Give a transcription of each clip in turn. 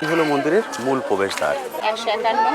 হলো মন্দিরের মূল প্রবেশদ্বার।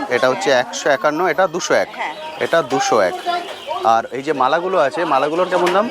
এটা হচ্ছে একশো একান্ন এটা দুশো এক। হ্যাঁ। এটা দুশো এক। আর এই যে মালাগুলো আছে মালাগুলোর কেমন দাম?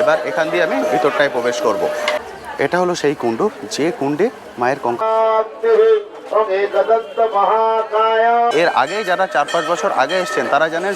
এবার এখান দিয়ে আমি ভিতরটায় প্রবেশ করব। এটা হলো সেই কুণ্ড যে কুণ্ডে মায়ের কঙ্ক এর আগে যারা চার পাঁচ বছর আগে এসছেন তারা জানেন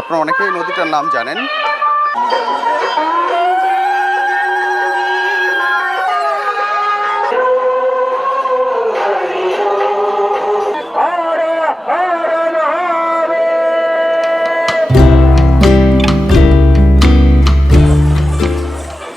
আপনারা অনেকেই নদীটার নাম জানেন।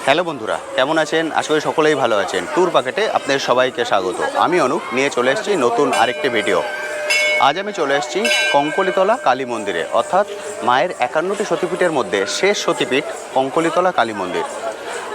হ্যালো বন্ধুরা, কেমন আছেন? করি সকলেই ভালো আছেন। ট্যুর প্যাকেটে আপনাদের সবাইকে স্বাগত। আমি অনুপ, নিয়ে চলে এসেছি নতুন আরেকটি ভিডিও আজ আমি চলে এসেছি কঙ্কলিতলা কালী মন্দিরে, অর্থাৎ মায়ের একান্নটি সতীপীঠের মধ্যে শেষ সতীপীঠ কঙ্কলিতলা কালী মন্দির।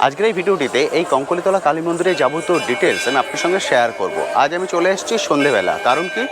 আজকের এই ভিডিওটিতে এই কঙ্কলিতলা কালী মন্দিরে যাবতীয় ডিটেলস আমি আপনার সঙ্গে শেয়ার করব। আজ আমি চলে এসেছি সন্ধেবেলা। কারণ কি?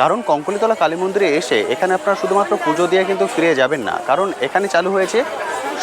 কারণ কঙ্কলিতলা কালী মন্দিরে এসে এখানে আপনারা শুধুমাত্র পুজো দিয়ে কিন্তু ফিরে যাবেন না। কারণ এখানে চালু হয়েছে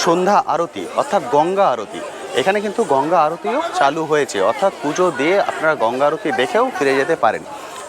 সন্ধ্যা আরতি, অর্থাৎ গঙ্গা আরতি। এখানে কিন্তু গঙ্গা আরতিও চালু হয়েছে। অর্থাৎ পুজো দিয়ে আপনারা গঙ্গা আরতি দেখেও ফিরে যেতে পারেন।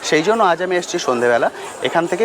সেই জন্য আজ আমি এসেছি সন্ধেবেলা। এখান থেকে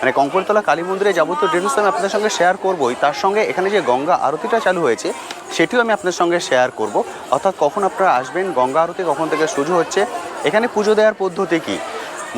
মানে কঙ্করতলা কালী মন্দিরে যাবতীয় ডিটেলস আমি আপনাদের সঙ্গে শেয়ার করবই। তার সঙ্গে এখানে যে গঙ্গা আরতিটা চালু হয়েছে, সেটিও আমি আপনাদের সঙ্গে শেয়ার করব। অর্থাৎ কখন আপনারা আসবেন, গঙ্গা আরতি কখন থেকে শুরু হচ্ছে, এখানে পুজো দেওয়ার পদ্ধতি কী?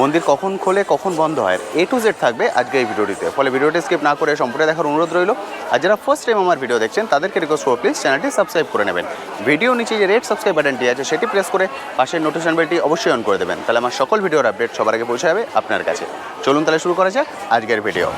মন্দির কখন খোলে, কখন বন্ধ হয় এ টু জেড থাকবে আজকে এই ভিডিওটিতে। ফলে ভিডিওটি স্কিপ না করে সম্পূর্ণ দেখার অনুরোধ রইল। আর যারা ফার্স্ট টাইম আমার ভিডিও দেখছেন, তাদেরকে রিকোয়েস্ট করব প্লিজ চ্যানেলটি সাবস্ক্রাইব করে নেবেন। ভিডিও নিচে যে রেড সাবস্ক্রাইব বাটনটি আছে, সেটি প্রেস করে পাশের নোটিফিকেশন বেলটি অবশ্যই অন করে দেবেন। তাহলে আমার সকল ভিডিওর আপডেট সবার আগে পৌঁছে যাবে আপনার কাছে। চলুন তাহলে শুরু করা যাক আজকের ভিডিও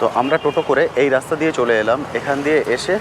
তো আমরা টোটো করে এই রাস্তা দিয়ে চলে এলাম। এখান দিয়ে এসে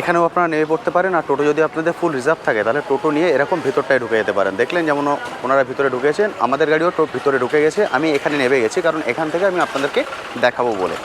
এখানেও আপনারা নেমে পড়তে পারেন আর টোটো যদি আপনাদের ফুল রিজার্ভ থাকে, তাহলে টোটো নিয়ে এরকম ভিতরটায় ঢুকে যেতে পারেন। দেখলেন যেমন ওনারা ভিতরে ঢুকেছেন, আমাদের গাড়িও ভিতরে ঢুকে গেছে, আমি এখানে নেমে গেছি কারণ এখান থেকে আমি আপনাদেরকে দেখাবো বলে।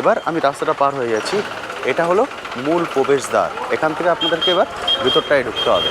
এবার আমি রাস্তাটা পার হয়ে যাচ্ছি, এটা হলো মূল প্রবেশদ্বার। এখান থেকে আপনাদেরকে এবার ভিতরটায় ঢুকতে হবে।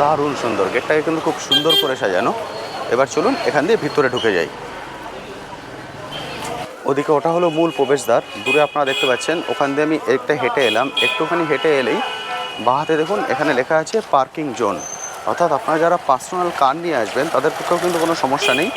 দারুণ সুন্দর, গেটটাকে কিন্তু খুব সুন্দর করে সাজানো। এবার চলুন এখান দিয়ে ভিতরে ঢুকে যাই। ওদিকে ওটা হলো মূল প্রবেশদ্বার। দূরে আপনারা দেখতে পাচ্ছেন, ওখান দিয়ে আমি একটা হেঁটে এলাম। একটুখানি হেঁটে এলেই বাহাতে দেখুন, এখানে লেখা আছে পার্কিং জোন। অর্থাৎ আপনারা যারা পার্সোনাল কার নিয়ে আসবেন, তাদের পক্ষেও কিন্তু কোনো সমস্যা নেই।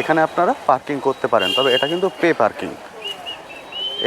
এখানে আপনারা পার্কিং করতে পারেন, তবে এটা কিন্তু পে পার্কিং।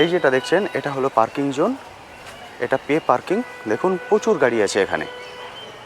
এই যেটা দেখছেন, এটা হলো পার্কিং জোন। এটা পে পার্কিং। দেখুন, প্রচুর গাড়ি আছে এখানে।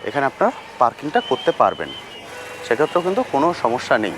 এখানে আপনারা পার্কিংটা করতে পারবেন। সেক্ষেত্রেও কিন্তু কোনো সমস্যা নেই।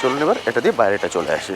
চলুন এবার, এটা দিয়ে বাইরেটা চলে আসি।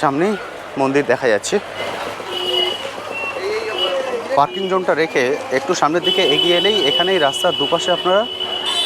সামনেই মন্দির দেখা যাচ্ছে। পার্কিং জোনটা রেখে একটু সামনের দিকে এগিয়ে এলেই এখানেই রাস্তার দুপাশে আপনারা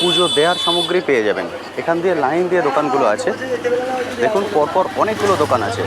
পুজো দেওয়ার সামগ্রী পেয়ে যাবেন। এখান দিয়ে লাইন দিয়ে দোকানগুলো আছে। দেখুন, পরপর অনেকগুলো দোকান আছে।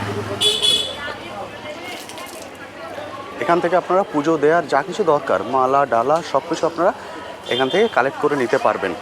এখান থেকে আপনারা পুজো দেওয়ার যা কিছু দরকার, মালা, ডালা সব কিছু আপনারা এখান থেকে কালেক্ট করে নিতে পারবেন।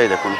এই দেখুন।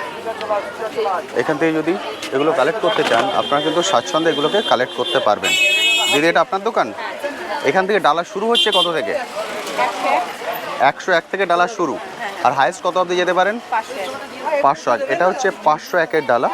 এখান থেকে যদি এগুলো কালেক্ট করতে চান আপনারা কিন্তু স্বাচ্ছন্দ্যে এগুলোকে কালেক্ট করতে পারবেন। দিদি এটা আপনার দোকান? এখান থেকে ডালা শুরু হচ্ছে কত থেকে? একশো এক থেকে ডালা শুরু। আর হাইয়েস্ট কত অবধি যেতে পারেন? পাঁচশো এক। এটা হচ্ছে পাঁচশো একের ডালা।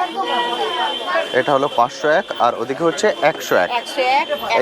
এটা হলো পাঁচশো এক আর ওদিকে হচ্ছে একশো এক।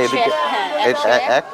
এইদিকে এক।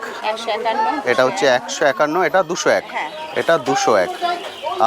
এটা হচ্ছে একশো একান্ন এটা দুশো এক। হ্যাঁ। এটা দুশো এক।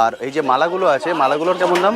আর এই যে মালাগুলো আছে, মালাগুলোর কেমন দাম?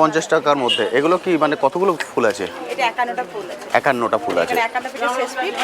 পঞ্চাশ টাকার মধ্যে। এগুলো কি মানে কতগুলো ফুল আছে? একান্নটা ফুল আছে। পিঠে পিঠ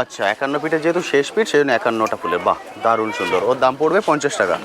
আচ্ছা একান্ন পিঠের যেহেতু শেষ পিঠ সেই জন্য একান্নটা ফুলের বাহ, দারুণ সুন্দর। ওর দাম পড়বে পঞ্চাশ টাকা।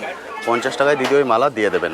পঞ্চাশ টাকায় দিদি ওই মালা দিয়ে দেবেন।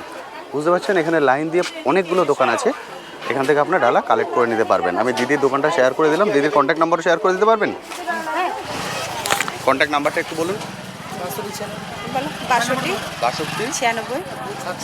বুঝতে পারছেন? এখানে লাইন দিয়ে অনেকগুলো দোকান আছে। এখান থেকে আপনার ডালা কালেক্ট করে নিতে পারবেন। আমি দিদির দোকানটা শেয়ার করে দিলাম। দিদির কন্ট্যাক্ট নাম্বার শেয়ার করে দিতে পারবেন? কন্ট্যাক্ট নাম্বারটা একটু বলুন। বাষট্টি বাষট্টি ছিয়ানব্বই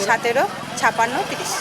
সতেরো ছাপান্ন তিরিশ।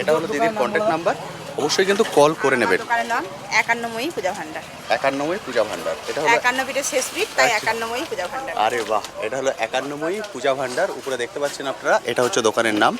এটা হলো দিদির কন্ট্যাক্ট নাম্বার অবশ্যই কিন্তু কল করে নেবেন। দোকানের নাম একান্নময়ী পূজা ভান্ডার একান্নময় পূজা ভান্ডার এটা হলো একান্ন শেষ পিঠ তাই আচ্ছা। একান্নময়ী পূজা ভান্ডার আরে বাহ এটা হলো একান্নময়ী পূজা ভান্ডার উপরে দেখতে পাচ্ছেন আপনারা এটা হচ্ছে দোকানের নাম।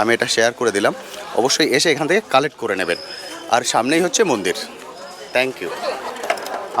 আমি এটা শেয়ার করে দিলাম। অবশ্যই এসে এখান থেকে কালেক্ট করে নেবেন। আর সামনেই হচ্ছে মন্দির। থ্যাংক ইউ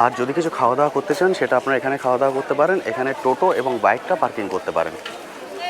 আর যদি কিছু খাওয়া দাওয়া করতে চান, সেটা আপনারা এখানে খাওয়া দাওয়া করতে পারেন। এখানে টোটো এবং বাইকটা পার্কিং করতে পারেন।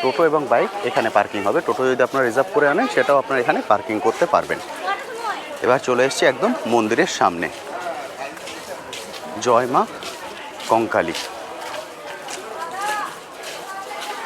টোটো এবং বাইক এখানে পার্কিং হবে। টোটো যদি আপনারা রিজার্ভ করে আনেন, সেটাও আপনারা এখানে পার্কিং করতে পারবেন। এবার চলে এসেছি একদম মন্দিরের সামনে। জয় মা কঙ্কালী।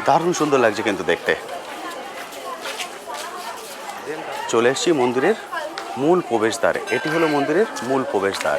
দারুণ সুন্দর লাগছে কিন্তু দেখতে। চলে এসেছি মন্দিরের মূল প্রবেশদ্বারে। এটি হলো মন্দিরের মূল প্রবেশদ্বার।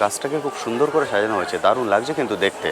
গাছটাকে খুব সুন্দর করে সাজানো হয়েছে, দারুণ লাগছে কিন্তু দেখতে।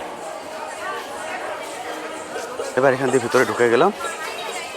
এবার এখান দিয়ে ভিতরে ঢুকে গেলাম।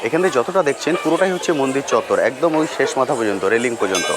এখান দিয়ে যতটা দেখছেন, পুরোটাই হচ্ছে মন্দির চত্বর, একদম ওই শেষ মাথা পর্যন্ত, রেলিং পর্যন্ত।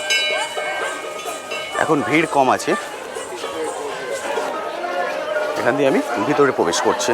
এখন ভিড় কম আছে। এখান দিয়ে আমি ভিতরে প্রবেশ করছি।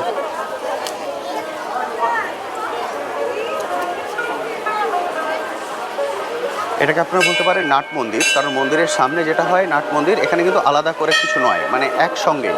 এটাকে আপনারা বলতে পারেন নাট মন্দির, কারণ মন্দিরের সামনে যেটা হয়, নাট মন্দির, এখানে কিন্তু আলাদা করে কিছু নয় মানে একসঙ্গে।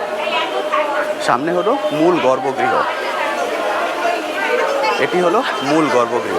সামনে হলো মূল গর্ভগৃহ। এটি হলো মূল গর্ভগৃহ।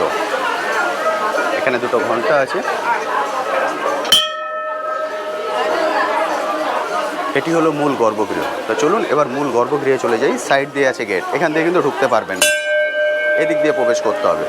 এখানে দুটো ঘণ্টা আছে। এটি হলো মূল গর্ভগৃহ। তো চলুন এবার মূল গর্ভগৃহে চলে যাই। সাইড দিয়ে আছে গেট। এখান থেকে কিন্তু ঢুকতে পারবেন। এদিক দিয়ে প্রবেশ করতে হবে।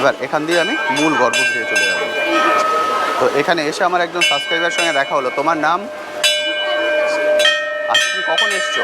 এবার এখান দিয়ে আমি মূল গর্ভগৃহে চলে যাব। তো এখানে এসে আমার একজন সাবস্ক্রাইবার সঙ্গে দেখা হলো। তোমার নাম? আর তুমি কখন এসছো?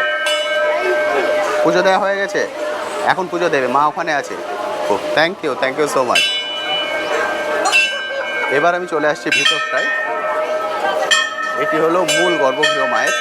পুজো দেওয়া হয়ে গেছে? এখন পুজো দেবে। মা ওখানে আছে। ও thank you thank you so much এবার আমি চলে আসছি ভিতরটায়। এটি হলো মূল গর্ভগৃহ মায়ের।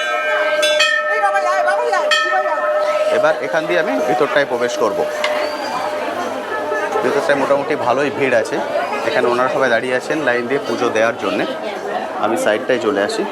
এবার এখান দিয়ে আমি ভিতরটায় প্রবেশ করব। ভিতরটায় মোটামুটি ভালোই ভিড় আছে। এখানে ওনারা সবাই দাঁড়িয়ে আছেন লাইন দিয়ে পুজো দেওয়ার জন্যে। আমি সাইডটায় চলে আসি।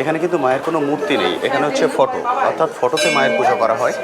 এখানে কিন্তু মায়ের কোনো মূর্তি নেই। এখানে হচ্ছে ফটো। অর্থাৎ ফটোতে মায়ের পুজো করা হয়।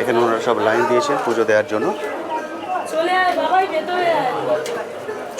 এখানে ওনারা সব লাইন দিয়েছেন পুজো দেওয়ার জন্য।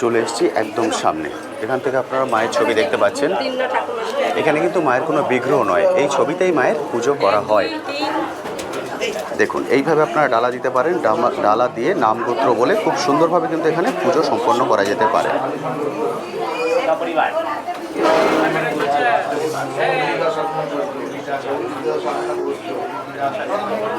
চলে এসেছি একদম সামনে। এখান থেকে আপনারা মায়ের ছবি দেখতে পাচ্ছেন। এখানে কিন্তু মায়ের কোনো বিগ্রহ নয়। এই ছবিতেই মায়ের পুজো করা হয়। দেখুন, এইভাবে আপনারা ডালা দিতে পারেন ডালা দিয়ে নামগোত্র বলে খুব সুন্দরভাবে কিন্তু এখানে পুজো সম্পন্ন করা যেতে পারে।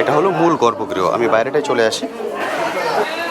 এটা হলো মূল গর্ভগৃহ। আমি বাইরেটায় চলে আসি।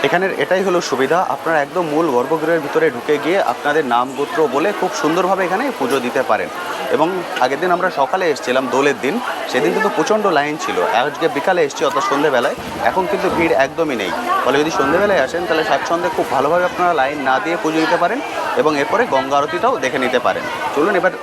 এখানের এটাই হলো সুবিধা। আপনারা একদম মূল গর্ভগৃহের ভিতরে ঢুকে গিয়ে আপনাদের নাম গোত্র বলে খুব সুন্দরভাবে এখানে পুজো দিতে পারেন। এবং আগের দিন আমরা সকালে এসেছিলাম, দোলের দিন। সেদিন কিন্তু প্রচণ্ড লাইন ছিল। আজকে বিকালে এসেছি অর্থাৎ সন্ধ্যেবেলায় এখন কিন্তু ভিড় একদমই নেই। ফলে যদি সন্ধ্যেবেলায় আসেন, তাহলে স্বাচ্ছন্দ্যে খুব ভালোভাবে আপনারা লাইন না দিয়ে পুজো দিতে পারেন এবং এরপরে গঙ্গা আরতিটাও দেখে নিতে পারেন। চলুন এবার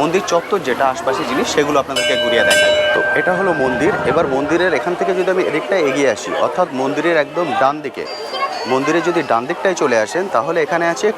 মন্দির চত্বর, যেটা আশপাশে জিনিস, সেগুলো আপনাদেরকে ঘুরিয়ে দেখাই। তো এটা হলো মন্দির। এবার মন্দিরের এখান থেকে যদি আমি এদিকটা এগিয়ে আসি, অর্থাৎ মন্দিরের একদম ডান দিকে। মন্দিরে যদি ডান দিকটায় চলে আসেন, তাহলে এখানে আছে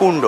কুণ্ড।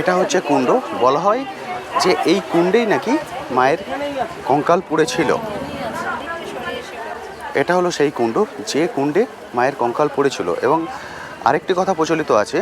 এটা হচ্ছে কুণ্ড। বলা হয় যে এই কুণ্ডেই নাকি মায়ের কঙ্কাল পড়েছিল। এটা হলো সেই কুণ্ড, যে কুণ্ডে মায়ের কঙ্কাল পড়েছিল। এবং আরেকটি কথা প্রচলিত আছে,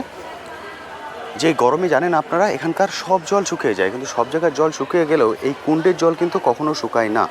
যে গরমে জানেন আপনারা, এখানকার সব জল শুকিয়ে যায়, কিন্তু সব জায়গার জল শুকিয়ে গেলেও এই কুণ্ডের জল কিন্তু কখনো শুকায় না।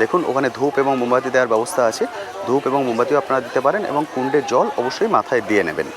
দেখুন, ওখানে ধূপ এবং মোমবাতি দেওয়ার ব্যবস্থা আছে। ধূপ এবং মোমবাতিও আপনারা দিতে পারেন এবং কুণ্ডের জল অবশ্যই মাথায় দিয়ে নেবেন।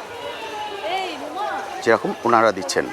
যেরকম ওনারা দিচ্ছেন।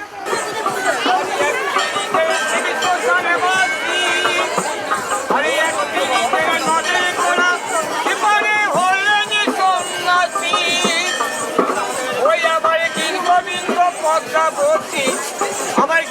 আমার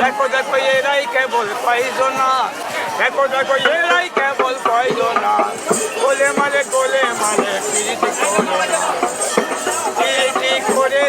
দেখো দেখো এরাই কেবল কয়জনা দেখো দেখো এরাই কেবল গোলে মালে গোলে মালে প্রীতি করো না প্রীতি করে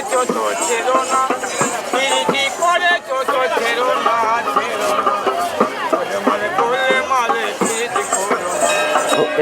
না। প্রীতি করে না।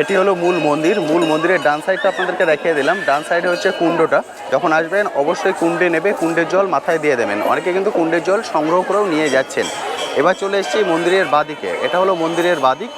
এটি হলো মূল মন্দির। মূল মন্দিরের ডান সাইডটা আপনাদেরকে দেখিয়ে দিলাম। ডান সাইডে হচ্ছে কুণ্ডটা। যখন আসবেন, অবশ্যই কুণ্ডে নেবে, কুণ্ডের জল মাথায় দিয়ে দেবেন। অনেকে কিন্তু কুণ্ডের জল সংগ্রহ করেও নিয়ে যাচ্ছেন। এবার চলে এসেছি মন্দিরের বাদিকে। এটা হলো মন্দিরের বাদিক।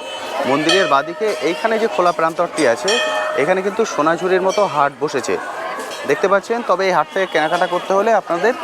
মন্দিরের বাদিকে এইখানে যে খোলা প্রান্তরটি আছে, এখানে কিন্তু সোনাঝুরির মতো হাট বসেছে। দেখতে পাচ্ছেন, তবে এই হাট থেকে কেনাকাটা করতে হলে আপনাদের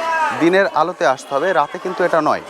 দিনের আলোতে আসতে হবে, রাতে কিন্তু এটা নয়।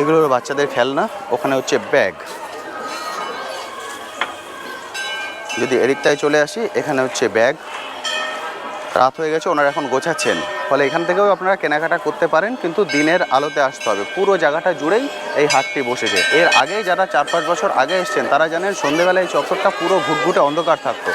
এগুলো বাচ্চাদের খেলনা, ওখানে হচ্ছে ব্যাগ। যদি এদিকটায় চলে আসি, এখানে হচ্ছে ব্যাগ। রাত হয়ে গেছে, ওনারা এখন গোছাচ্ছেন। ফলে এখান থেকেও আপনারা কেনাকাটা করতে পারেন, কিন্তু দিনের আলোতে আসতে হবে। পুরো জায়গাটা জুড়েই এই হাটটি বসেছে। এর আগে যারা চার পাঁচ বছর আগে এসছেন, তারা জানেন সন্ধেবেলায় এই চত্বরটা পুরো ঘুটঘুটে অন্ধকার থাকতো।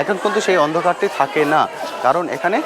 এখন কিন্তু সেই অন্ধকারটি থাকে না। কারণ এখানে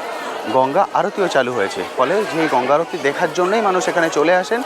গঙ্গা আরতিও চালু হয়েছে। ফলে যে গঙ্গা আরতি দেখার জন্যই মানুষ এখানে চলে আসেন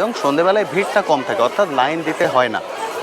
এবং সন্ধেবেলায় ভিড়টা কম থাকে, অর্থাৎ লাইন দিতে হয় না।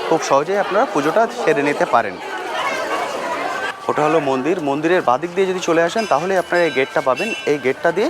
খুব সহজেই আপনারা পুজোটা সেরে নিতে পারেন। ওটা হলো মন্দির। মন্দিরের বাদিক দিয়ে যদি চলে আসেন, তাহলে আপনারা এই গেটটা পাবেন। এই গেটটা দিয়ে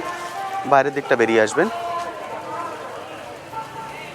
বাইরের দিকটা বেরিয়ে আসবেন।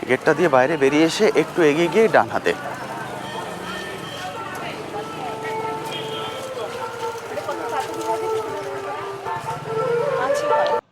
গেটটা দিয়ে বাইরে বেরিয়ে এসে একটু এগিয়ে গিয়ে ডান হাতে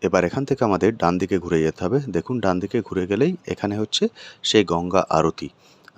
এবার এখান থেকে আমাদের ডান দিকে ঘুরে যেতে হবে। দেখুন ডান দিকে ঘুরে গেলেই এখানে হচ্ছে সেই গঙ্গা আরতি।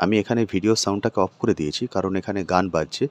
আমি এখানে ভিডিও সাউন্ডটাকে অফ করে দিয়েছি, কারণ এখানে গান বাজছে।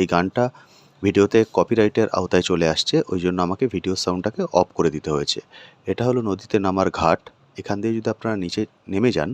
এই গানটা ভিডিওতে কপিরাইটের আওতায় চলে আসছে, ওই জন্য আমাকে ভিডিও সাউন্ডটাকে অফ করে দিতে হয়েছে। এটা হলো নদীতে নামার ঘাট। এখান দিয়ে যদি আপনারা নিচে নেমে যান,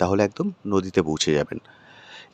তাহলে একদম নদীতে পৌঁছে যাবেন।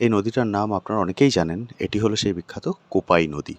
এই নদীটার নাম আপনারা অনেকেই জানেন, এটি হলো সেই বিখ্যাত কোপাই নদী,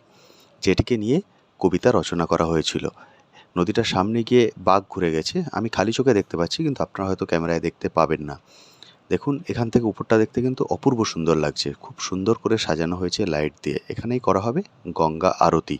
যেটিকে নিয়ে কবিতা রচনা করা হয়েছিল। নদীটার সামনে গিয়ে বাঘ ঘুরে গেছে। আমি খালি চোখে দেখতে পাচ্ছি, কিন্তু আপনারা হয়তো ক্যামেরায় দেখতে পাবেন না। দেখুন, এখান থেকে উপরটা দেখতে কিন্তু অপূর্ব সুন্দর লাগছে। খুব সুন্দর করে সাজানো হয়েছে লাইট দিয়ে। এখানেই করা হবে গঙ্গা আরতি।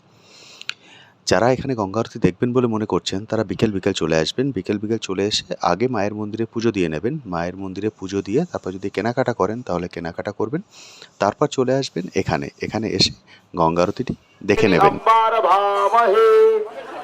যারা এখানে গঙ্গা আরতি দেখবেন বলে মনে করছেন, তারা বিকেল বিকেল চলে আসবেন। বিকেল বিকেল চলে এসে আগে মায়ের মন্দিরে পুজো দিয়ে নেবেন। মায়ের মন্দিরে পুজো দিয়ে তারপর যদি কেনাকাটা করেন, তাহলে কেনাকাটা করবেন। তারপর চলে আসবেন এখানে। এখানে এসে গঙ্গা আরতিটি দেখে নেবেন।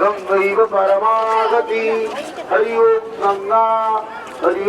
गंगैव परमागति। हरि ओं गंगा हरि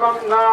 गंगा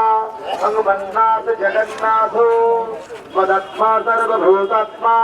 भगवन्नाथ जगन्नाथो, मदत्मा सर्वभूतात्मा,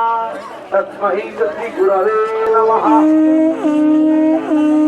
तस्मै श्री गुरवे नमः।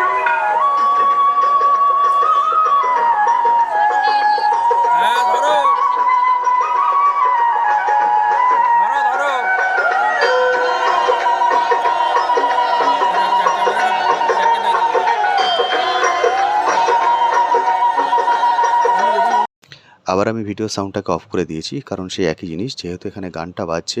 আবার আমি ভিডিও সাউন্ডটাকে অফ করে দিয়েছি, কারণ সেই একই জিনিস, যেহেতু এখানে গানটা বাজছে,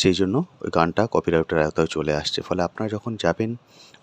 সেই জন্য ওই গানটা কপিরাইটের আওতায় চলে আসছে। ফলে আপনারা যখন যাবেন,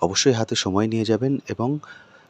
অবশ্যই হাতে সময় নিয়ে যাবেন এবং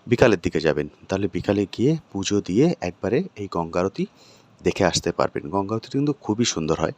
বিকালের দিকে যাবেন। তাহলে বিকালে গিয়ে পুজো দিয়ে একবারে এই গঙ্গারতি দেখে আসতে পারবেন। গঙ্গারতি কিন্তু খুবই সুন্দর হয়।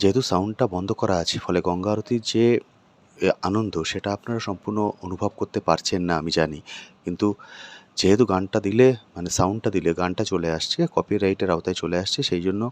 যেহেতু সাউন্ডটা বন্ধ করা আছে, ফলে গঙ্গা আরতির যে আনন্দ, সেটা আপনারা সম্পূর্ণ অনুভব করতে পারছেন না, আমি জানি। কিন্তু যেহেতু গানটা দিলে মানে সাউন্ডটা দিলে, গানটা চলে আসছে কপিরাইটের আওতায় চলে আসছে, সেই জন্য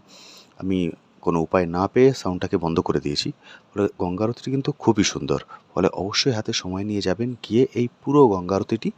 আমি কোনো উপায় না পেয়ে সাউন্ডটাকে বন্ধ করে দিয়েছি। ফলে গঙ্গা আরতিটি কিন্তু খুবই সুন্দর। ফলে অবশ্যই হাতে সময় নিয়ে যাবেন, গিয়ে এই পুরো গঙ্গা আরতিটি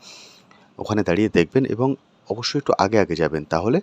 ওখানে দাঁড়িয়ে দেখবেন এবং অবশ্যই একটু আগে আগে যাবেন। তাহলে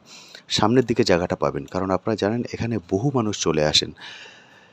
সামনের দিকে জায়গাটা পাবেন। কারণ আপনারা জানেন, এখানে বহু মানুষ চলে আসেন।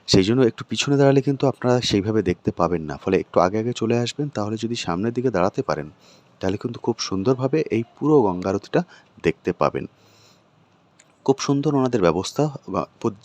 সেই জন্য একটু পিছনে দাঁড়ালে কিন্তু আপনারা সেইভাবে দেখতে পাবেন না। ফলে একটু আগে আগে চলে আসবেন, তাহলে যদি সামনের দিকে দাঁড়াতে পারেন, তাহলে কিন্তু খুব সুন্দরভাবে এই পুরো গঙ্গা আরতিটা দেখতে পাবেন। খুব সুন্দর ওনাদের ব্যবস্থা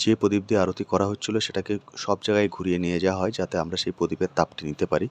যে প্রদীপ দিয়ে আরতি করা হচ্ছিল সেটাকে সব জায়গায় ঘুরিয়ে নিয়ে যাওয়া হয়, যাতে আমরা সেই প্রদীপের তাপটি নিতে পারি,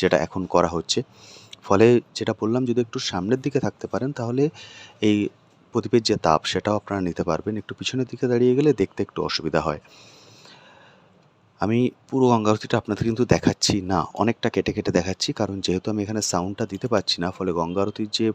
যেটা এখন করা হচ্ছে। ফলে যেটা বললাম, যদি একটু সামনের দিকে থাকতে পারেন, তাহলে এই প্রদীপের যে তাপ, সেটাও আপনারা নিতে পারবেন। একটু পিছনের দিকে দাঁড়িয়ে গেলে দেখতে একটু অসুবিধা হয়। আমি পুরো গঙ্গারতিটা আপনাদের কিন্তু দেখাচ্ছি না, অনেকটা কেটে কেটে দেখাচ্ছি, কারণ যেহেতু আমি এখানে সাউন্ডটা দিতে পারছি না, ফলে গঙ্গারতির যে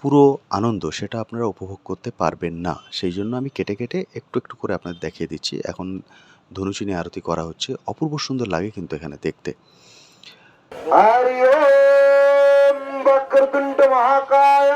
পুরো আনন্দ সেটা আপনারা উপভোগ করতে পারবেন না। সেই জন্য আমি কেটে কেটে একটু একটু করে আপনাদের দেখিয়ে দিচ্ছি। এখন ধনুচিনি আরতি করা হচ্ছে, অপূর্ব সুন্দর লাগে কিন্তু এখানে দেখতে। মহাকায়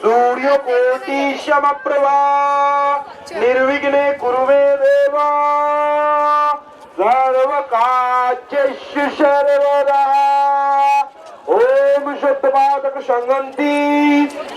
সূর্য কোটি নির্বিঘ্নে কুরুবে দেব। সর্বকার্যেষু সর্বদা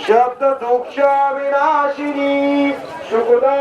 শব্দ দুঃখ বিনাশিনী সুখদা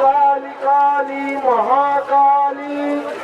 কালী কালী মহাকালী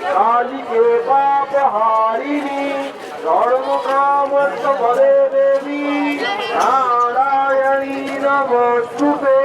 কালী কে ধর্মকামর্থ বলে দেবী নারায়ণী নমস্তুতে।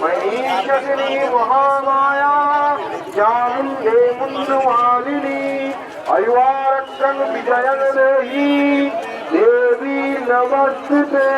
মহিষাসিনী মহামায়া চামুণ্ডে মুন্ডমালিনী অয়ুয়ারক্ষং বিজয়ন দেহি দেবী নমস্তুতে।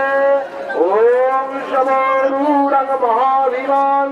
ওম সমরূরং মহাভিমান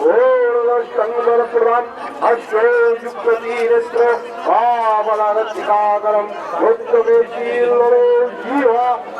ঘোরদর্শং দর্পুরাম ओम शमारूढं महावीरान् घोरदर्शनदर्शनम् अश्वयुक्ततीरत्र कामलारतिकाकरम् वृत्तवेशीर्णो जीव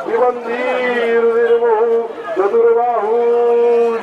विबन्धीर्विर्मुः चतुर्बाहू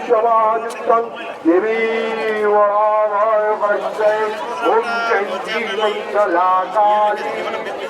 शमायुक्तं देवी वरावाय कश्चै ॐ चैत्री मङ्गलाकाली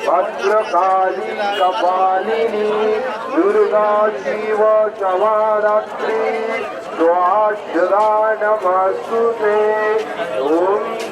भद्रकाली कपालिनी दुर्गा शिव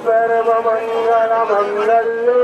ಸರ್ವ ಮಂಗಲ ಮಂಗಲ್ಯೇ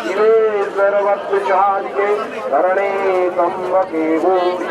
ಶಿವೇ ಸರ್ವತ್ತು ಶಾಲಿಗೆ ಶರಣೇ ತಂಬಕೆ ಗೌರಿ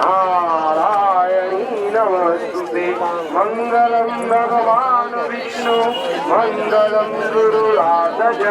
ನಾರಾಯಣೀ ನಮಸ್ತುತೆ ಮಂಗಲಂ ಭಗವಾನ್ ವಿಷ್ಣು ಮಂಗಲಂ ಗುರುರಾಜ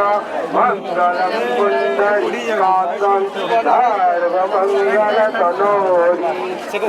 ಮಂಗಲಂ ಕುಂಡಲಿಕಾಸಂ ಸರ್ವ ಮಂಗಲ ತನೋರಿ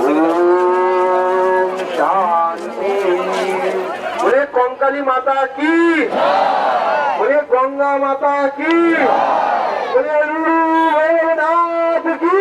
ಓಂ ಶಾಂತಿ কঙ্কালী মাতা কি? বলে গঙ্গা মাতা কি? বলে রুরু ভৈরনাথ কি?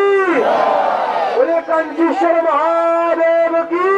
বলে কাঞ্চীশ্বর মহাদেব কি?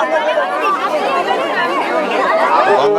গঙ্গা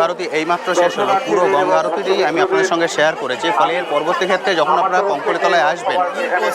আরতি এইমাত্র শেষ হলো। পুরো গঙ্গা আরতিটি আমি আপনাদের সঙ্গে শেয়ার করেছি। ফলে এর পরবর্তী ক্ষেত্রে যখন আপনারা কঙ্করতলায় আসবেন,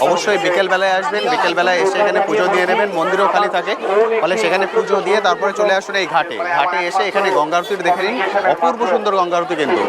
অবশ্যই বিকেলবেলায় আসবেন। বিকেলবেলায় এসে এখানে পুজো দিয়ে নেবেন। মন্দিরও খালি থাকে। ফলে সেখানে পুজো দিয়ে তারপরে চলে আসুন এই ঘাটে। ঘাটে এসে এখানে গঙ্গা আরতি দেখে নিন। অপূর্ব সুন্দর গঙ্গা আরতি কিন্তু।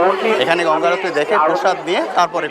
এখানে গঙ্গা আরতি দেখে প্রসাদ নিয়ে তারপরে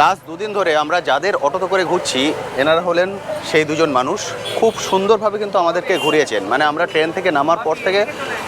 লাস্ট দুদিন ধরে আমরা যাদের অটোতে করে ঘুরছি, এনারা হলেন সেই দুজন মানুষ। খুব সুন্দরভাবে কিন্তু আমাদেরকে ঘুরিয়েছেন। মানে আমরা ট্রেন থেকে নামার পর থেকে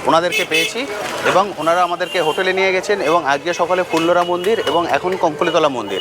ওনাদেরকে পেয়েছি এবং ওনারা আমাদেরকে হোটেলে নিয়ে গেছেন এবং আজকে সকালে ফুল্লরা মন্দির এবং এখন কঙ্কলিতলা মন্দির।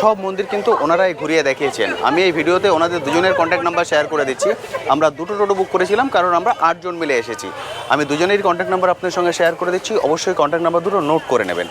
সব মন্দির কিন্তু ওনারাই ঘুরিয়ে দেখিয়েছেন। আমি এই ভিডিওতে ওনাদের দুজনের কন্ট্যাক্ট নাম্বার শেয়ার করে দিচ্ছি। আমরা দুটো টোটো বুক করেছিলাম, কারণ আমরা আটজন মিলে এসেছি। আমি দুজনের কন্ট্যাক্ট নাম্বার আপনার সঙ্গে শেয়ার করে দিচ্ছি। অবশ্যই কন্ট্যাক্ট নাম্বার দুটো নোট করে নেবেন।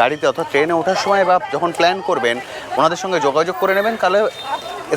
গাড়িতে অর্থাৎ ট্রেনে ওঠার সময় বা যখন প্ল্যান করবেন, ওনাদের সঙ্গে যোগাযোগ করে নেবেন। তাহলে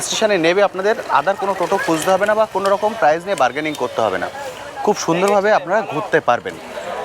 স্টেশনে নেবে আপনাদের। আদার কোনো টোটো খুঁজতে হবে না বা কোনো রকম প্রাইস নিয়ে বার্গেনিং করতে হবে না। খুব সুন্দরভাবে আপনারা ঘুরতে পারবেন।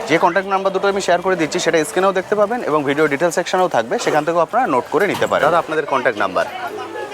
যে কন্ট্যাক্ট নাম্বার দুটো আমি শেয়ার করে দিচ্ছি সেটা স্ক্রিনেও দেখতে পাবেন এবং ভিডিও ডিটেল সেকশনেও থাকবে। সেখান থেকেও আপনারা নোট করে নিতে পারেন। দাদা আপনাদের কন্ট্যাক্ট নাম্বার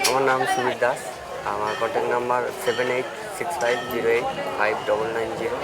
আমার নাম সুমিত দাস। আমার contact number seven eight six five zero eight five double nine zero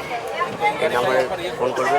এই নাম্বারে ফোন করবে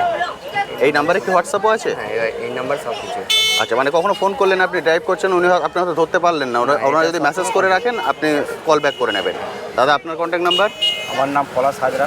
এই নাম্বারে কি হোয়াটসঅ্যাপও আছে? হ্যাঁ এই- নাম্বার সব কিছু। আচ্ছা মানে কখনো ফোন করলেন আপনি ড্রাইভ করছেন উনি হয়তো- আপনি হয়তো ধরতে পারলেন না। ওরা- ওনারা যদি মেসেজ করে রাখেন আপনি কল ব্যাক করে নেবেন। দাদা আপনার কন্ট্যাক্ট নাম্বার আমার নাম Palash Hazra.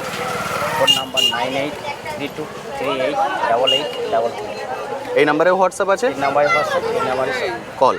Phone number nine eight three two three eight double eight double three এই নাম্বারেও হোয়াটসঅ্যাপ আছে? নাম্বারে হোয়াটসঅ্যাপ এই নাম্বারে কল।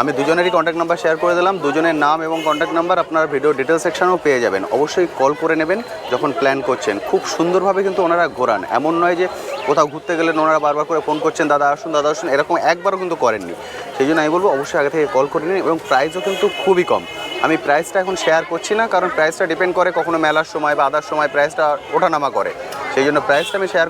আমি দুজনেরই কন্ট্যাক্ট নাম্বার শেয়ার করে দিলাম। দুজনের নাম এবং কন্ট্যাক্ট নাম্বার আপনার ভিডিও ডিটেল সেকশনেও পেয়ে যাবেন। অবশ্যই কল করে নেবেন যখন প্ল্যান করছেন। খুব সুন্দরভাবে কিন্তু ওনারা ঘোরান। এমন নয় যে কোথাও ঘুরতে গেলেন ওনারা বারবার করে ফোন করছেন দাদা আসুন দাদা আসুন। এরকম একবারও কিন্তু করেননি। সেই জন্য আমি বলব অবশ্যই আগে থেকে কল করে নিন এবং প্রাইসও কিন্তু খুবই কম। আমি প্রাইসটা এখন শেয়ার করছি না কারণ প্রাইসটা ডিপেন্ড করে কখনো মেলার সময় বা আদার সময় প্রাইসটা ওঠানামা করে। সেই জন্য প্রাইসটা আমি শেয়ার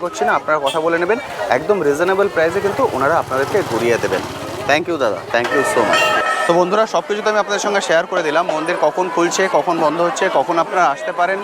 করছি না, আপনারা কথা বলে নেবেন। একদম রিজনেবল প্রাইসে কিন্তু ওনারা আপনাদেরকে ঘুরিয়ে দেবেন। থ্যাংক ইউ দাদা। থ্যাংক ইউ সো মাচ তো বন্ধুরা সব কিছু তো আমি আপনাদের সঙ্গে শেয়ার করে দিলাম। মন্দির কখন খুলছে, কখন বন্ধ হচ্ছে, কখন আপনারা আসতে পারেন?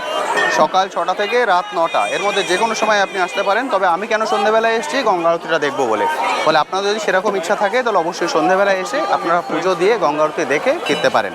সকাল ছটা থেকে রাত নটা। এর মধ্যে যে কোনো সময় আপনি আসতে পারেন, তবে আমি কেন সন্ধ্যেবেলায় এসেছি? গঙ্গা আরতিটা দেখব বলে। ফলে আপনাদের যদি সেরকম ইচ্ছা থাকে, তাহলে অবশ্যই সন্ধ্যেবেলায় এসে আপনারা পুজো দিয়ে গঙ্গা আরতি দেখে ফিরতে পারেন।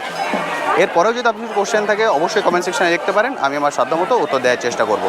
এরপরেও যদি আপনি কোশ্চেন থাকে, অবশ্যই কমেন্ট সেকশনে দেখতে পারেন। আমি আমার সাধ্যমতো উত্তর দেওয়ার চেষ্টা করব।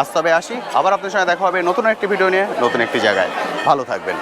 আজ তবে আসি। আবার আপনার সঙ্গে দেখা হবে নতুন একটি ভিডিও নিয়ে, নতুন একটি জায়গায়। ভালো থাকবেন।